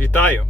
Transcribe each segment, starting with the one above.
Вітаю!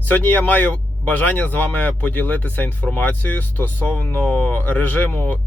Сьогодні я маю бажання з вами поділитися інформацією стосовно режиму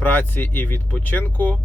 праці і відпочинку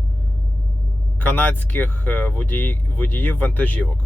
канадських е, водії- водіїв вантажівок.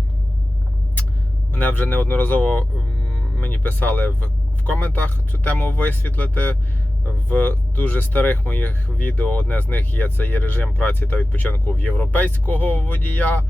Мене вже неодноразово мені писали в коментах цю тему висвітлити. В дуже старих моїх відео одне з них є це є режим праці та відпочинку в європейського водія.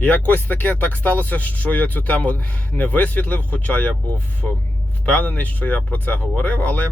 Якось таке так сталося, що я цю тему не висвітлив, хоча я був е, впевнений, що я про це говорив, але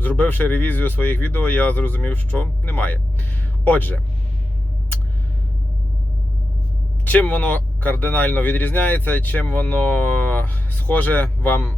зробивши ревізію своїх відео, я зрозумів, що немає. Отже, чим воно кардинально відрізняється, чим воно схоже, вам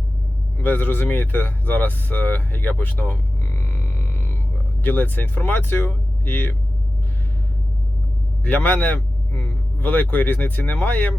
ви зрозумієте зараз, е, як я почну ділитися інформацією. І для мене великої різниці немає.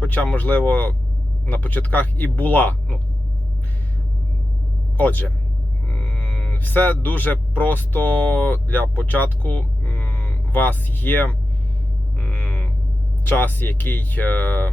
Хоча, можливо, на початках і була. Ну, Отже, все дуже просто для початку. У вас є час, який е,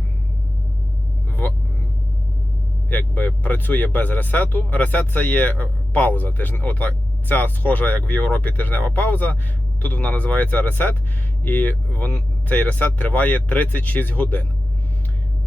якби працює без ресету. Ресет це є е, пауза. Тижн... Отак, ця схожа, як в Європі, тижнева пауза. Тут вона називається ресет, і вон, цей ресет триває 36 годин.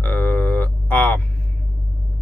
Е, а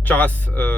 час е,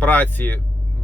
праці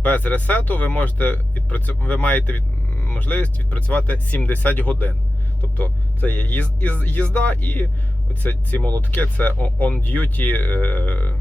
без ресету ви можете відпрацю... ви маєте від... можливість відпрацювати 70 годин. Тобто це є їз... їзда і оце, ці молотки це on duty е,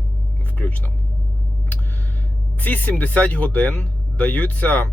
включно. Ці 70 годин даються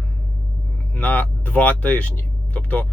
на 2 тижні. Тобто,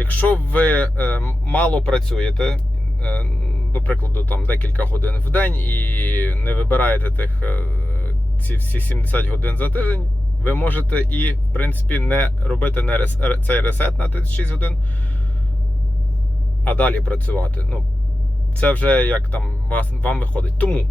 якщо ви е, мало працюєте, е, до прикладу, там декілька годин в день і не вибираєте тих е, ці всі 70 годин за тиждень, ви можете і, в принципі, не робити цей ресет на 36 годин, а далі працювати. Ну, це вже як там вам виходить. Тому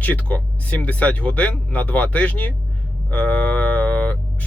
чітко 70 годин на 2 тижні.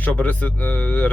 Щоб ресет- е,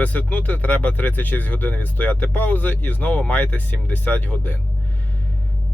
треба 36 годин відстояти паузи і знову маєте 70 годин.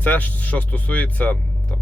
Це що стосується там,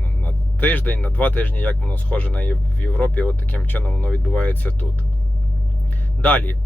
на- на тиждень, на два тижні, як воно схоже на в Європі, от таким чином воно відбувається тут. Далі,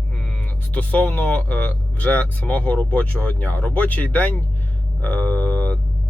стосовно е, вже самого робочого дня. Робочий день е,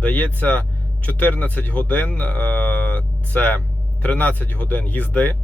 дається 14 годин, е, це 13 годин їзди.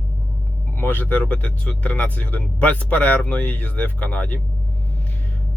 Можете робити цю 13 годин безперервної їзди в Канаді.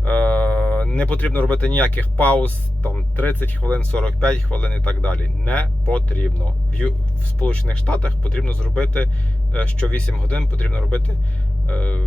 Е, Не потрібно робити ніяких пауз, там 30 хвилин, 45 хвилин і так далі. Не потрібно. В, Сполучених Штатах потрібно зробити е, що 8 годин потрібно робити е,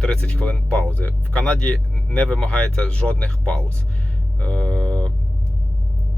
30 хвилин паузи. В Канаді не вимагається жодних пауз. Е,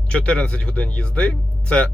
14 годин їзди це.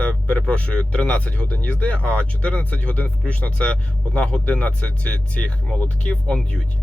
Е, Перепрошую, 13 годин їзди, а 14 годин включно це одна година ці- ці- цих молотків on duty.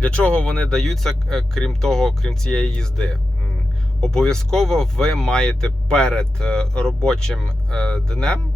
Для чого вони даються, е, крім того, крім цієї їзди? Обов'язково ви маєте перед е, робочим днем,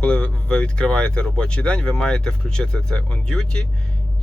коли ви відкриваєте робочий день, ви маєте включити це on duty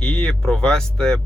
і провести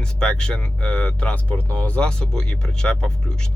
inspection е, транспортного засобу і причепа включно.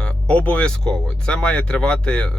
Е, Обов'язково. Це має тривати, е,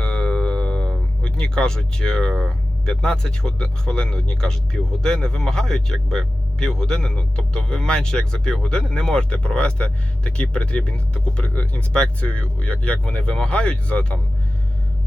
одні кажуть е, 15 хвилин, одні кажуть півгодини. Вимагають якби півгодини. Ну, тобто ви менше як за півгодини не можете провести такий притріб, таку інспекцію, як, як вони вимагають. За, там,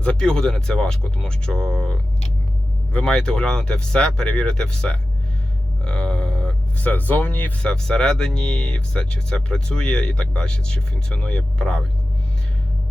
за півгодини це важко, тому що ви маєте оглянути все, перевірити все. Е, Все ззовні, все всередині, все, чи це працює і так далі, чи функціонує правильно.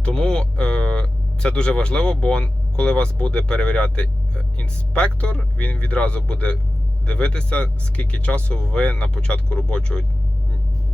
Тому е, це дуже важливо, бо коли вас буде перевіряти е, інспектор, він відразу буде дивитися, скільки часу ви на початку робочого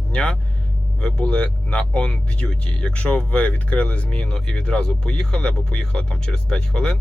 дня ви були на on duty. Якщо ви відкрили зміну і відразу поїхали, або поїхали там через 5 хвилин,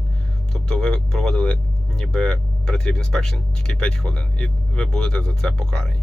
тобто ви проводили ніби pre-trip inspection тільки 5 хвилин, і ви будете за це покарані.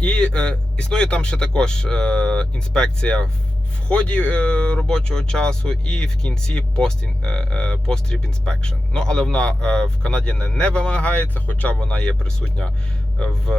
І е, існує там ще також е, інспекція в- ході е, робочого часу і в кінці post, е, е, post-trip inspection. Ну, але вона в Канаді не, вимагається, хоча вона є присутня в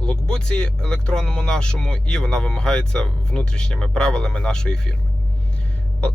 локбуці електронному нашому, і вона вимагається внутрішніми правилами нашої фірми.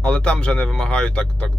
Але там вже не вимагають так, так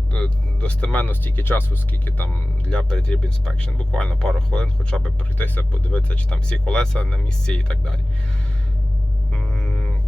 достеменно стільки часу, скільки там для перетріб інспекшн. Буквально пару хвилин, хоча б пройтися, подивитися, чи там всі колеса на місці і так далі.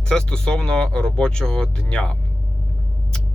Це стосовно робочого дня.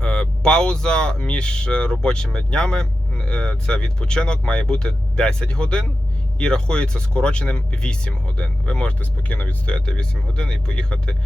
Е, Пауза між е, робочими днями е, це відпочинок, має бути 10 годин і рахується скороченим 8 годин. Ви можете спокійно відстояти 8 годин і поїхати.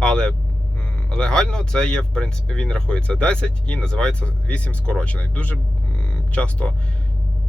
Але легально це є, в принципі, він рахується 10 і називається 8 скорочений. Дуже часто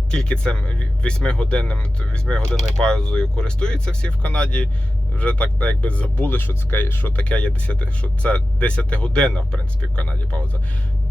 тільки цим 8-годинним 8-годинною паузою користуються всі в Канаді. Вже так якби забули, що це що таке є 10, що це 10 годинна, в принципі, в Канаді пауза.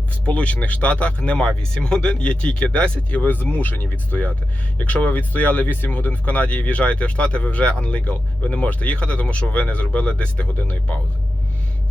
В Сполучених Штатах нема 8 годин, є тільки 10, і ви змушені відстояти. Якщо ви відстояли 8 годин в Канаді і в'їжджаєте в Штати, ви вже unlegal. Ви не можете їхати, тому що ви не зробили 10-годинної паузи.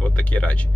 От такі речі.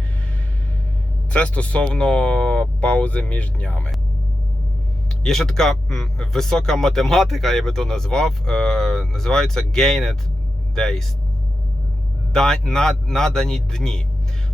Це стосовно паузи між днями. Є ще така висока математика, я би то назвав. Е, називається gained days. Надані дні.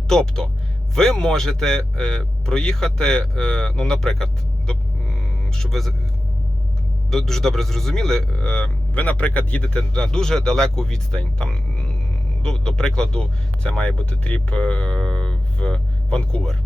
Тобто, ви можете е, проїхати, е, ну, наприклад, щоб ви дуже добре зрозуміли, е, ви, наприклад, їдете на дуже далеку відстань. Там, до, прикладу, це має бути тріп в Ванкувер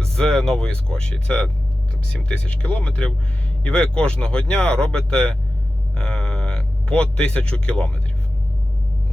з Нової Скоші. Це там, 7 тисяч кілометрів. І ви кожного дня робите по тисячу кілометрів.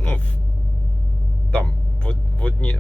Ну, там, в, в одні.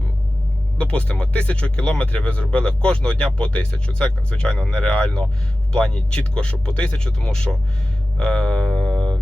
Допустимо, тисячу кілометрів ви зробили кожного дня по тисячу. Це, звичайно, нереально в плані чітко, що по тисячу, тому що е,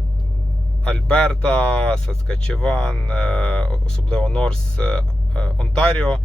Альберта, Саскачеван, е, особливо Норс, е, е, Онтаріо.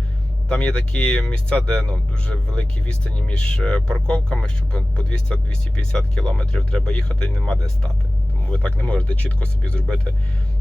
Там є такі місця, де ну, дуже великі відстані між е, парковками, що по по 200-250 кілометрів треба їхати і нема де стати. Тому ви так не можете чітко собі зробити.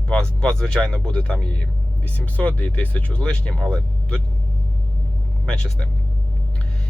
Вас, вас звичайно, буде там і 800, і 1000 з лишнім, але менше з тим.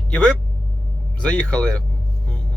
І ви заїхали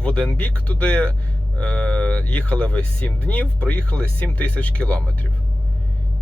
в один бік туди, е, їхали ви 7 днів, проїхали 7 тисяч кілометрів.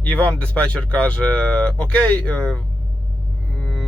І вам диспетчер каже: Окей, е,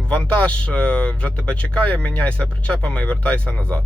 вантаж е, вже тебе чекає, міняйся причепами і вертайся назад.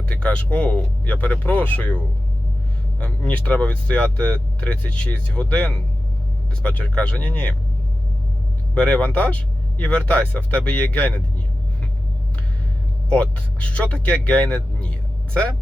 А ти кажеш, о, я перепрошую. Е, Мені ж треба відстояти 36 годин. Диспетчер каже: ні, ні. Бери вантаж і вертайся, в тебе є гейни дні. От, що таке гейни дні? Це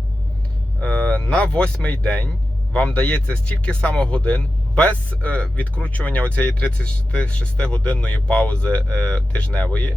е, на восьмий день вам дається стільки само годин без е, відкручування оцієї 36-годинної паузи е, тижневої.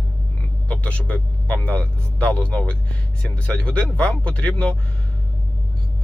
Тобто, щоб вам дало знову 70 годин, вам потрібно.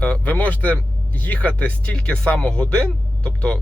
Е, ви можете їхати стільки само годин, тобто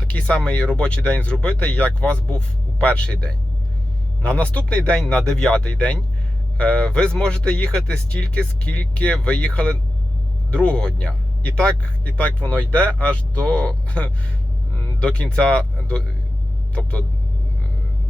такий самий робочий день зробити, як у вас був у перший день. На наступний день, на дев'ятий день, е, ви зможете їхати стільки, скільки ви їхали другого дня. І так, і так воно йде аж до, до кінця, до, тобто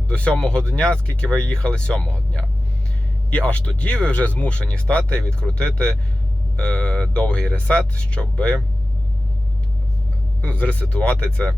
до сьомого дня, скільки ви їхали сьомого дня. І аж тоді ви вже змушені стати і відкрутити е, довгий ресет, щоб ну, зресетувати це,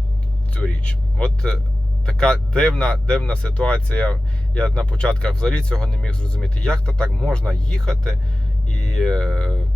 цю річ. От е, така дивна, дивна ситуація. Я на початках взагалі цього не міг зрозуміти, як то так можна їхати. І е,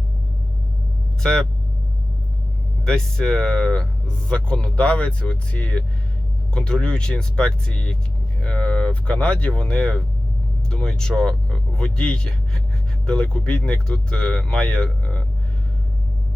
це десь е, законодавець, оці контролюючі інспекції е, в Канаді, вони думають, що водій, далекобійник тут е, має. е,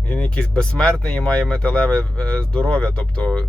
Він якийсь безсмертний і має металеве е, здоров'я, тобто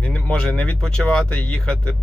він може не відпочивати, їхати,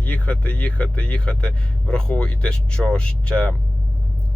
їхати, їхати, їхати. Враховуйте, що ще,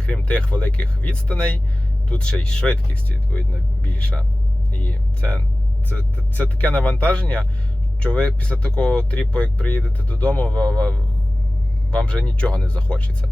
крім тих великих відстаней, тут ще й швидкість відповідно більша. І це, це, це таке навантаження, що ви після такого тріпу, як приїдете додому, ва- ва- вам вже нічого не захочеться.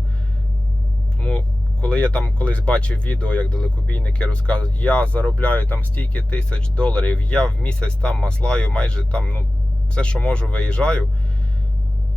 Тому, коли я там колись бачив відео, як далекобійники розказують, я заробляю там стільки тисяч доларів, я в місяць там маслаю майже там, ну, все, що можу, виїжджаю.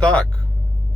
Так,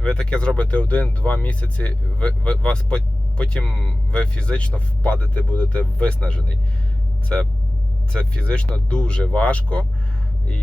ви таке зробите один-два місяці, ви, ви, вас потім ви фізично впадете, будете виснажений. Це, це фізично дуже важко. І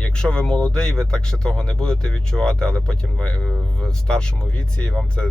якщо ви молодий, ви так ще того не будете відчувати, але потім е, в старшому віці вам це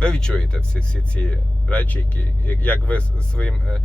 ви відчуєте всі, всі ці речі, які як- ви своїм е,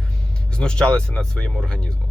знущалися над своїм організмом.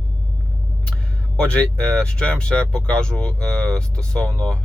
Отже, е, що я вам ще покажу е, стосовно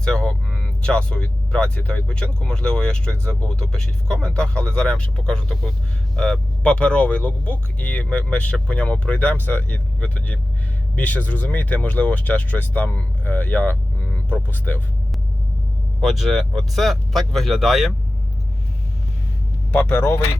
цього часу від праці та відпочинку. Можливо, я щось забув, то пишіть в коментах, але зараз я вам ще покажу таку е, паперовий локбук, і ми, ми ще по ньому пройдемося, і ви тоді більше зрозумієте, можливо, ще щось там я пропустив. Отже, оце так виглядає паперовий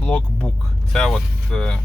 локбук. Це от е,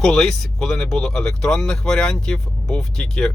колись, коли не було електронних варіантів, був тільки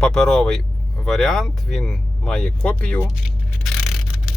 паперовий варіант. Він має копію.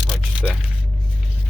Бачите.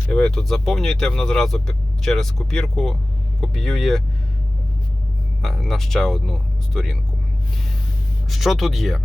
І ви тут заповнюєте, воно зразу через копірку копіює на- ще одну сторінку. Що тут є?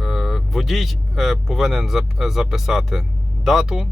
Е, Водій е, повинен записати дату.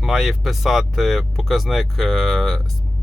Має вписати показник е,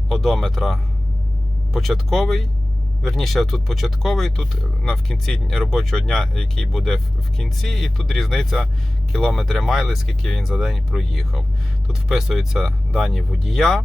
одометра початковий. Верніше, тут початковий, тут в кінці робочого дня, який буде в- кінці, і тут різниця кілометри майли, скільки він за день проїхав. Тут вписуються дані водія,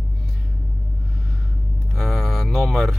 номер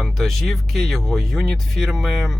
вантажівки, його юніт фірми,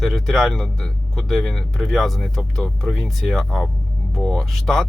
територіально, куди він прив'язаний, тобто провінція або штат.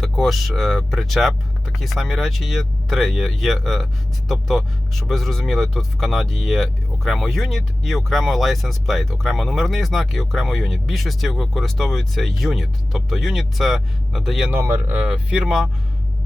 Також е, причеп, такі самі речі є. Три є. є е, це, тобто, щоб ви зрозуміли, тут в Канаді є окремо юніт і окремо license plate, окремо номерний знак і окремо юніт. Більшості використовується юніт. Тобто юніт це надає номер е, фірма.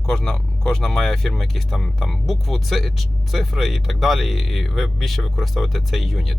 Кожна, кожна має фірма якісь там, там букву, цифри і так далі. І ви більше використовуєте цей юніт.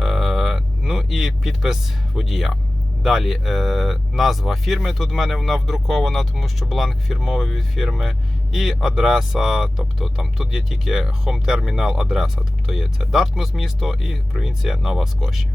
Е, ну і підпис водія. Далі е, назва фірми тут в мене вона вдрукована, тому що бланк фірмовий від фірми. І адреса, тобто там тут є тільки Home Terminal адреса, тобто є це Дартмус місто і провінція Нова Скошія.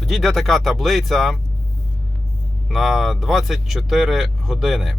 Тоді йде така таблиця на 24 години.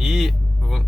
І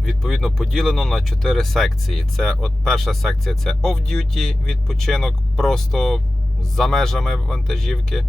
відповідно поділено на 4 секції. Це от перша секція це off-duty відпочинок, просто за межами вантажівки.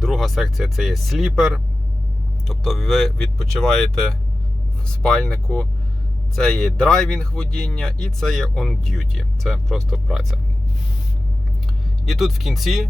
Друга секція це є sleeper, тобто ви відпочиваєте в спальнику. Це є драйвінг водіння і це є on duty. Це просто праця. І тут в кінці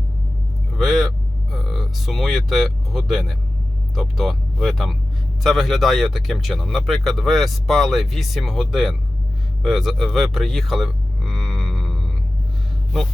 ви е, сумуєте години. Тобто ви там. Це виглядає таким чином. Наприклад, ви спали 8 годин. Ви, ви приїхали. Ну,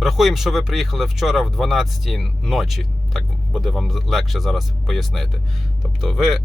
рахуємо, що ви приїхали вчора в 12 ночі. Так буде вам легше зараз пояснити. Тобто, ви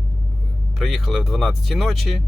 приїхали в 12 ночі,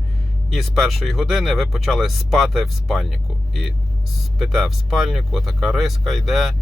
і з першої години ви почали спати в спальнику. І спите в спальнику, така риска йде.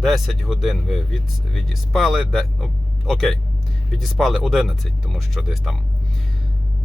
10 годин ви від, відіспали. Де, ну, окей, відіспали 11, тому що десь там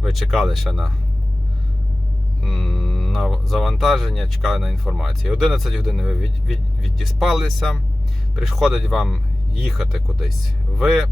ви чекали ще на, на завантаження, чекали на інформацію. 11 годин ви від, від, відіспалися, приходить вам їхати кудись. Ви е,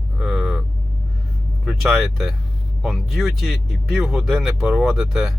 включаєте on duty і півгодини проводите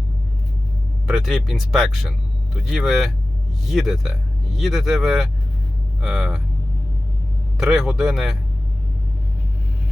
pre-trip inspection. Тоді ви їдете. Їдете ви е, 3 години.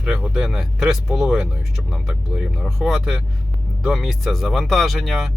3 години, 3,5, щоб нам так було рівно рахувати, до місця завантаження,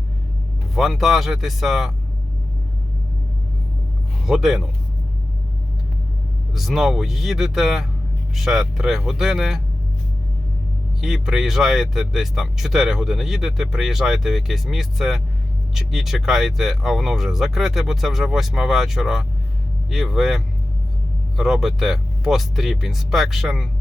вантажитися годину. Знову їдете ще 3 години і приїжджаєте десь там 4 години їдете, приїжджаєте в якесь місце і чекаєте, а воно вже закрите, бо це вже 8 вечора. І ви робите post-trip inspection.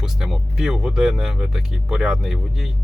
Пустимо півгодини, ви такий порядний водій.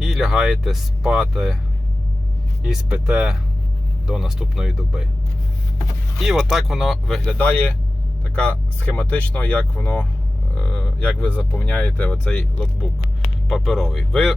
І лягаєте спати і спите до наступної доби. І отак воно виглядає така схематично, як воно, е, як ви заповняєте оцей локбук паперовий. Ви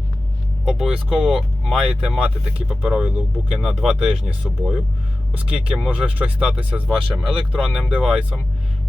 обов'язково маєте мати такі паперові локбуки на 2 тижні з собою, оскільки може щось статися з вашим електронним девайсом.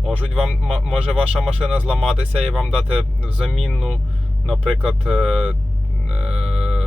Можуть вам, може ваша машина зламатися і вам дати замінну наприклад, е, е,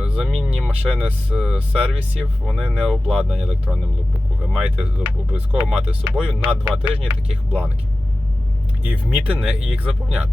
замінні машини з е, сервісів, вони не обладнані електронним логбуком. Ви маєте обов'язково мати з собою на 2 тижні таких бланків. І вміти не їх заповняти.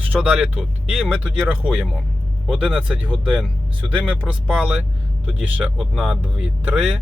Що далі тут? І ми тоді рахуємо. 11 годин сюди ми проспали, тоді ще 1, 2, 3,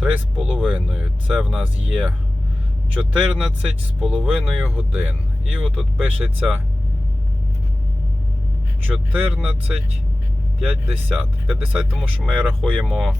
3 з половиною. Це в нас є 14 з половиною годин. І отут пишеться 14, 50. 50, тому що ми рахуємо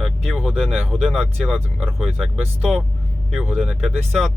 е, півгодини, година ціла рахується якби 100, півгодини 50,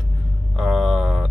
а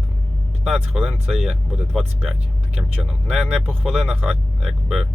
15 хвилин це є, буде 25 таким чином. Не, не по хвилинах, а якби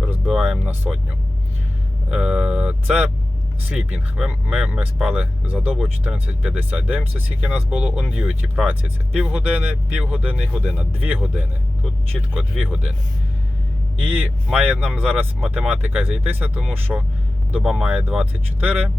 розбиваємо на сотню. Е, Це сліпінг. Ми, ми, ми спали за добу 14.50. Дивимося, скільки нас було on duty праці. Це півгодини, півгодини і година. Дві години. Тут чітко дві години. І має нам зараз математика зійтися, тому що доба має 24,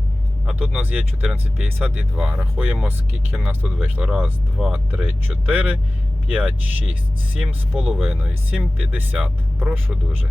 а тут у нас є 14,50 і 2. Рахуємо, скільки в нас тут вийшло. Раз, два, три, чотири, 5, 6, 7 з половиною. 7,50. Прошу дуже.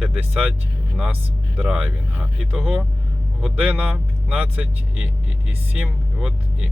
7,50 в нас драйвінга. І того година 15 і, і, і 7. От і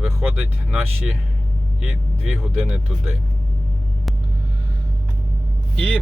виходить наші і 2 години туди. І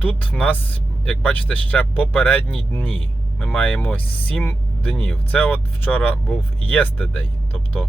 тут в нас, як бачите, ще попередні дні. Ми маємо 7 днів. Це от вчора був yesterday. Тобто,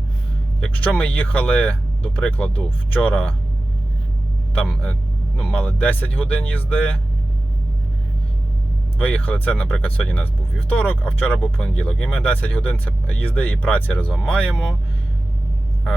якщо ми їхали, до прикладу, вчора там е, ну, мали 10 годин їзди. Виїхали, це, наприклад, сьогодні у нас був вівторок, а вчора був понеділок. І ми 10 годин це їзди і праці разом маємо. Е,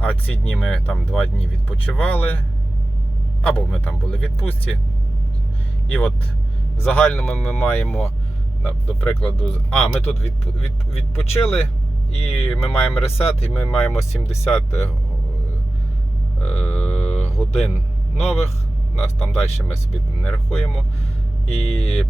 А ці дні ми там 2 дні відпочивали. Або ми там були в відпустці. І от в загальному ми маємо, до прикладу, а, ми тут відпочили, і ми маємо ресет, і ми маємо 70 е, е, годин нових. Нас там далі ми собі не рахуємо. І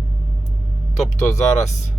тобто зараз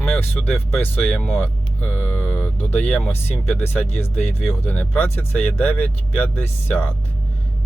ми сюди вписуємо, е, додаємо 7,50 їзди і 2 години праці, це є 9,50.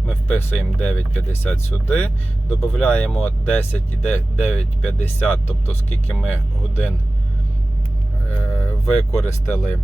Ми вписуємо 9,50 сюди, додаємо 10 і 9,50, тобто скільки ми годин е, використали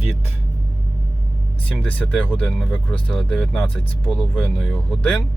від 70 годин ми використали 19,5 годин.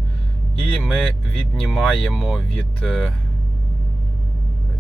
І ми віднімаємо від е,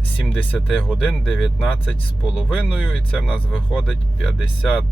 70 годин 19,5. І це в нас виходить 50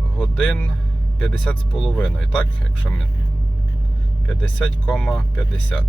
годин 50 з половиною. Так, якщо ми 50,50.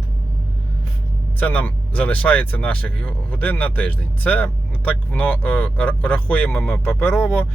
Це нам залишається наших годин на тиждень. Це так воно е, рахуємо ми паперово.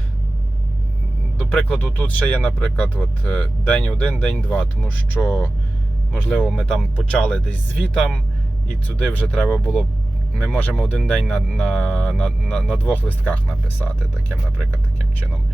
До прикладу, тут ще є, наприклад, от, е, день один, день два, тому що, можливо, ми там почали десь звітом, і туди вже треба було. Ми можемо один день на, на, на, на, на двох листках написати, таким, наприклад, таким чином.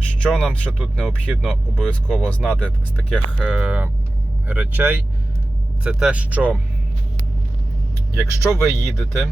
Що нам ще тут необхідно обов'язково знати з таких е, речей, це те, що якщо ви їдете,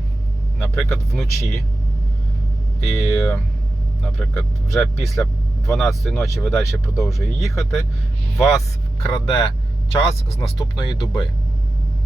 наприклад, вночі, і, наприклад, вже після 12 ночі ви далі продовжуєте їхати, вас краде час з наступної доби.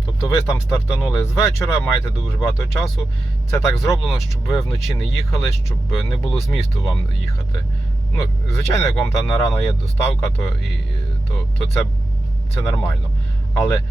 Тобто ви там стартанули з вечора, маєте дуже багато часу. Це так зроблено, щоб ви вночі не їхали, щоб не було змісту вам їхати. Ну, звичайно, як вам там на рано є доставка, то, і, то, то це, це нормально. Але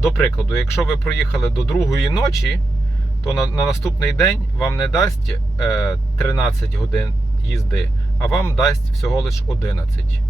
до прикладу, якщо ви проїхали до другої ночі, то на, на наступний день вам не дасть е, 13 годин їзди, а вам дасть всього лише 11.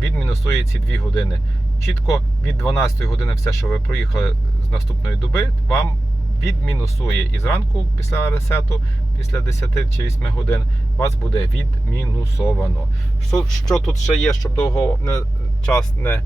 Відмінусує ці 2 години. Чітко від 12 години все, що ви проїхали з наступної доби, вам відмінусує і зранку після ресету, після 10 чи 8 годин, вас буде відмінусовано. Що, що тут ще є, щоб довго не, час не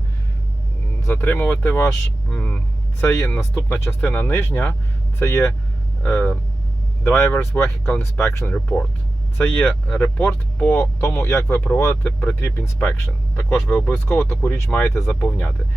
затримувати ваш? Це є наступна частина нижня, це є е, Driver's Vehicle Inspection Report. Це є репорт по тому, як ви проводите pre-trip inspection. Також ви обов'язково таку річ маєте заповняти.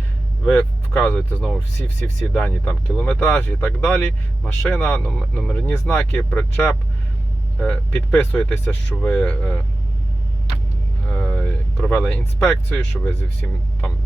Ви вказуєте знову всі-всі-всі дані, там кілометраж і так далі, машина, номерні знаки, причеп. Е, Підписуєтеся, що ви е, провели інспекцію, що ви зі всім там.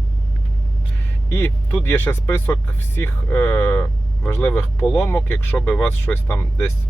І тут є ще список всіх е, важливих поломок. Якщо би у вас щось там десь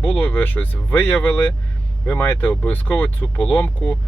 було, ви щось виявили, ви маєте обов'язково цю поломку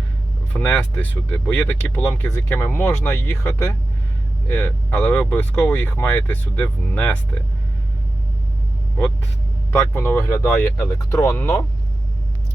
внести сюди. Бо є такі поломки, з якими можна їхати, е, але ви обов'язково їх маєте сюди внести. От так воно виглядає електронно.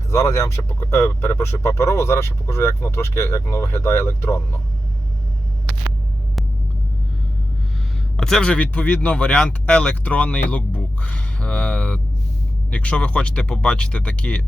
Зараз я вам ще покажу, е, перепрошую паперово, зараз ще покажу, як воно трошки як воно виглядає електронно. А це вже відповідно варіант електронний лукбук. Е, якщо ви хочете побачити такі.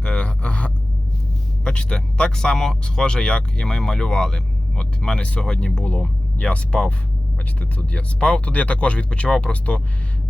Бачите, так само схоже, як і ми малювали. От в мене сьогодні було, я спав. Бачите, тут я спав. Тут я також відпочивав, просто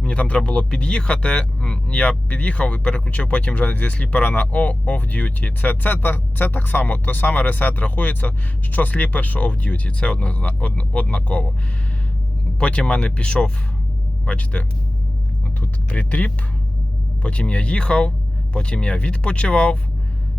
мені там треба було під'їхати. Я під'їхав і переключив потім вже зі сліпера на off-duty. Це, це, це так само, то саме ресет рахується, що сліпер, що off-duty. Це однозна- одн- однаково. Потім в мене пішов, бачите, тут притріп. Потім я їхав, потім я відпочивав,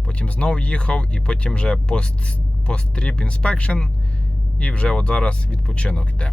потім знов їхав, і потім вже пост, пост-тріп інспекшн. І вже от зараз відпочинок йде.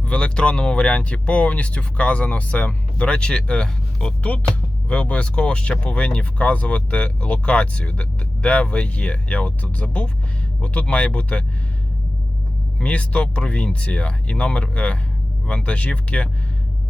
В електронному варіанті повністю вказано все. До речі, е, отут ви обов'язково ще повинні вказувати локацію, де, ви є. Я от тут забув. Отут має бути місто, провінція і номер е, вантажівки,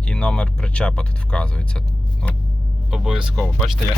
і номер причепа тут вказується. От, обов'язково. Бачите, я.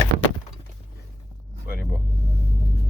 Сорі, бо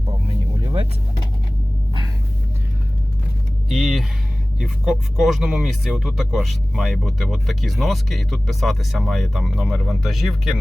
впав мені олівець. І, і в, ко- в кожному місці отут також має бути от такі зноски, і тут писатися має там номер вантажівки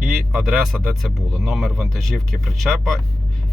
і адреса, де це було. Номер вантажівки причепа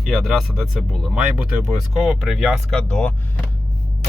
і адреса, де це було. Має бути обов'язково прив'язка до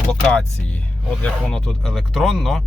локації. От як воно тут електронно.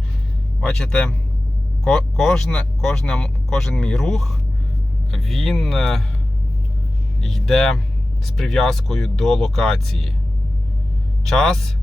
Бачите, ко- кожне, кожне, кожен мій рух він е, йде з прив'язкою до локації. Час,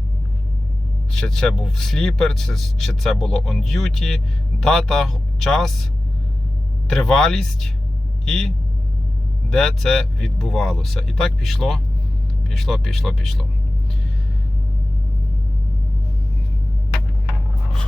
чи це був сліпер, чи, чи це було on duty, дата, час, тривалість і де це відбувалося. І так пішло, пішло, пішло, пішло.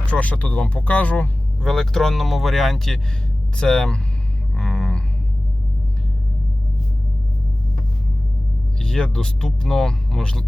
Що ще тут вам покажу в електронному варіанті? Це є доступно,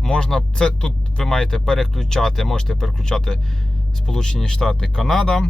можна. Це тут ви маєте переключати, можете переключати Сполучені Штати, Канада.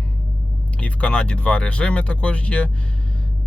І в Канаді два режими також є.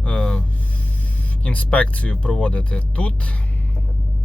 Е, Інспекцію проводити тут.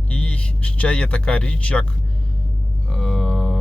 І ще є така річ, як. Е,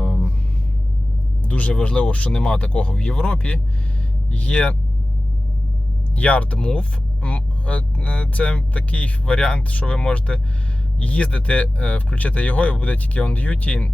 дуже важливо, що нема такого в Європі. Є Yard Move. Е, е, Це такий варіант, що ви можете їздити, е, включити його, і буде тільки on duty,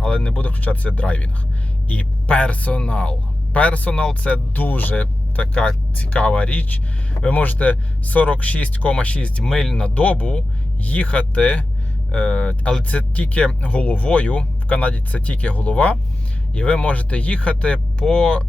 але не буде включатися драйвінг. І персонал. Персонал це дуже така цікава річ. Ви можете 46,6 миль на добу їхати, але це тільки головою. В Канаді це тільки голова. І ви можете їхати по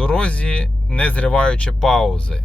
дорозі, не зриваючи паузи.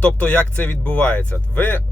Тобто, як це відбувається? Ви е,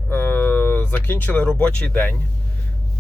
закінчили робочий день,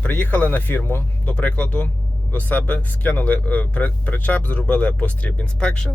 приїхали на фірму, до прикладу, до себе, скинули е, причеп, зробили постріб інспекшн,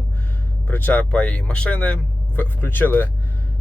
причепа і машини, включили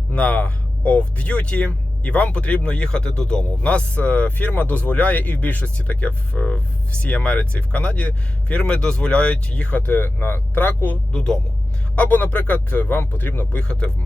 на off-duty, і вам потрібно їхати додому. У нас е, фірма дозволяє, і в більшості таке в, в всій Америці і в Канаді фірми дозволяють їхати на траку додому. Або, наприклад, вам потрібно поїхати в,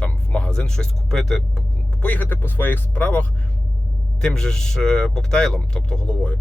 там, в магазин щось купити, поїхати по своїх справах тим же ж е, боктейлом, тобто головою.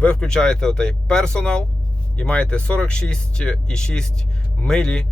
Ви включаєте отей персонал і маєте 46,6 милі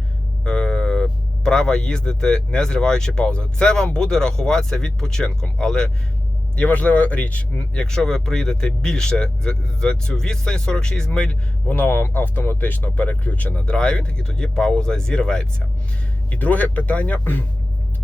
е, права їздити, не зриваючи паузи. Це вам буде рахуватися відпочинком. Але є важлива річ: якщо ви проїдете більше за, за цю відстань 46 миль, вона вам автоматично переключена на драйвінг, і тоді пауза зірветься. І друге питання.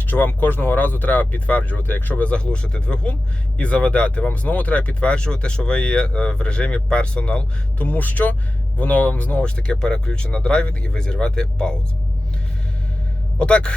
Що вам кожного разу треба підтверджувати, якщо ви заглушите двигун і заведете, вам знову треба підтверджувати, що ви є е, в режимі персонал, тому що воно вам знову ж таки переключено на драйвінг і ви зірвете паузу. Отак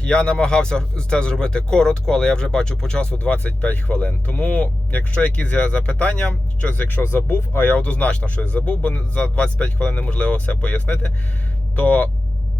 я намагався це зробити коротко, але я вже бачу по часу 25 хвилин. Тому, якщо якісь запитання, щось, якщо забув, а я однозначно щось забув, бо за 25 хвилин неможливо все пояснити, то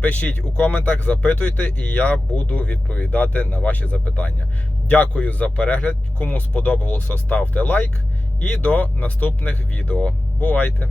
пишіть у коментах, запитуйте, і я буду відповідати на ваші запитання. Дякую за перегляд. Кому сподобалося, ставте лайк. І до наступних відео. Бувайте!